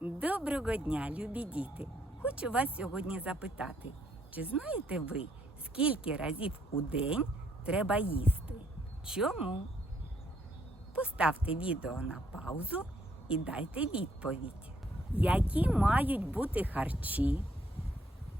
Доброго дня, любі діти! Хочу вас сьогодні запитати, чи знаєте ви, скільки разів у день треба їсти? Чому? Поставте відео на паузу і дайте відповідь. Які мають бути харчі?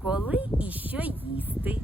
Коли і що їсти?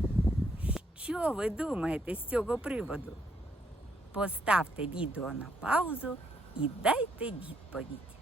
Що ви думаєте з цього приводу? Поставте відео на паузу і дайте відповідь.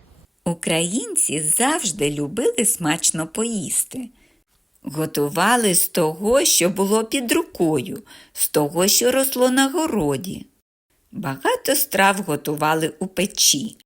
Українці завжди любили смачно поїсти. Готували з того, що було під рукою, з того, що росло на городі. Багато страв готували у печі,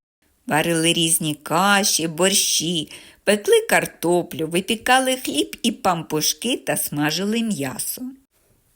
варили різні каші, борщі, пекли картоплю, випікали хліб і пампушки та смажили м'ясо.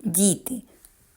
Діти,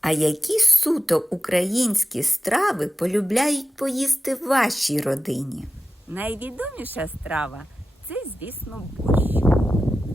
а які суто українські страви полюбляють поїсти в вашій родині? Найвідоміша страва це, звісно, борщ.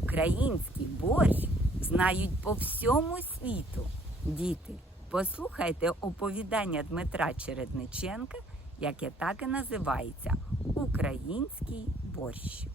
Український борщ знають по всьому світу. Діти, послухайте оповідання Дмитра Чередниченка, яке так і називається Український борщ.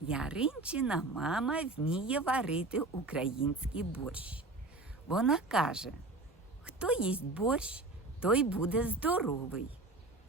Яринчина мама вміє варити український борщ. Вона каже: хто їсть борщ, той буде здоровий.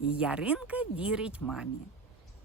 Яринка вірить мамі.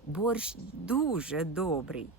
Борщ дуже добрий.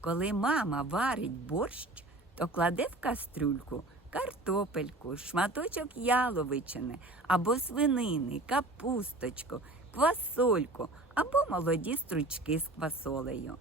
Коли мама варить борщ, то кладе в кастрюльку картопельку, шматочок яловичини або свинини, капусточку, квасольку або молоді стручки з квасолею,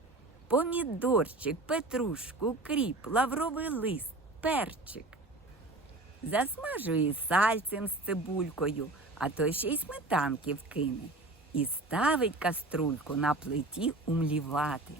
помідорчик, петрушку, кріп, лавровий лист, перчик. Засмажує сальцем з цибулькою, а то ще й сметанки вкине. І ставить каструльку на плиті умлівати.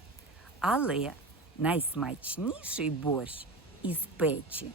Але найсмачніший борщ із печі.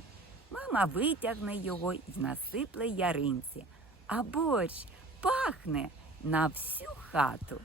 Мама витягне його і насипле яринці, а борщ пахне на всю хату.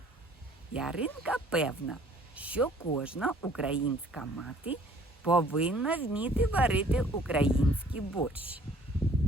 Яринка певна, що кожна українська мати повинна вміти варити український борщ.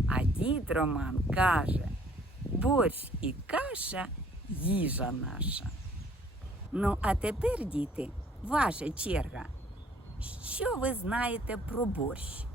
А дід Роман каже, борщ і каша їжа наша. Ну, а тепер, діти, ваша черга. Що ви знаєте про борщ?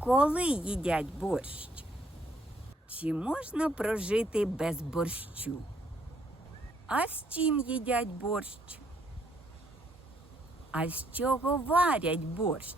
Коли їдять борщ? Чи можна прожити без борщу? А з чим їдять борщ? А з чого варять борщ?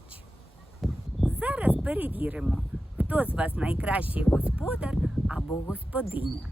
Зараз перевіримо, хто з вас найкращий господар або господиня.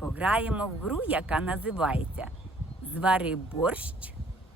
Пограємо в гру, яка називається Звари борщ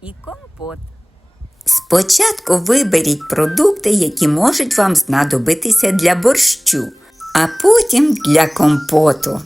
і компот. Спочатку виберіть продукти, які можуть вам знадобитися для борщу, а потім для компоту.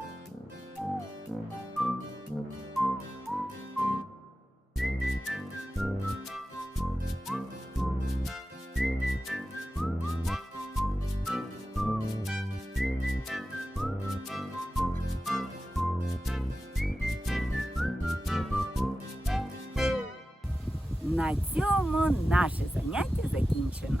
На цьому наше заняття закінчено.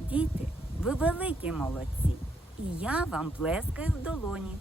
Діти, ви великі молодці, і я вам плескаю в долоні.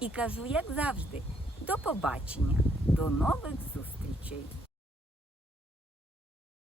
І кажу, як завжди, до побачення, до нових зустрічей.